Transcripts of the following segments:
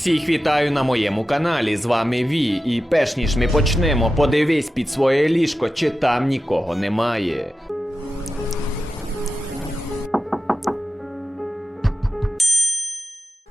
Всіх вітаю на моєму каналі. З вами Ві. І перш ніж ми почнемо, подивись під своє ліжко, чи там нікого немає.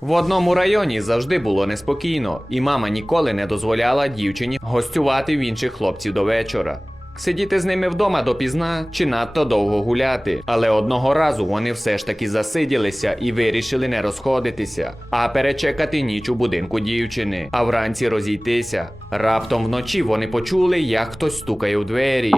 В одному районі завжди було неспокійно, і мама ніколи не дозволяла дівчині гостювати в інших хлопців до вечора. Сидіти з ними вдома допізна чи надто довго гуляти, але одного разу вони все ж таки засиділися і вирішили не розходитися, а перечекати ніч у будинку дівчини, а вранці розійтися. Раптом вночі вони почули, як хтось стукає у двері.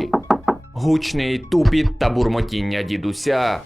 Гучний тупіт та бурмотіння дідуся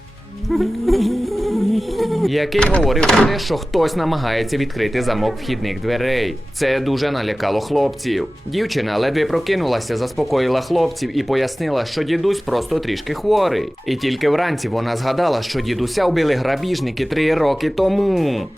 який говорив про те, що хтось намагається відкрити замок вхідних дверей. Це дуже налякало хлопців. Дівчина ледве прокинулася, заспокоїла хлопців і пояснила, що дідусь просто трішки хворий. І тільки вранці вона згадала, що дідуся вбили грабіжники три роки тому.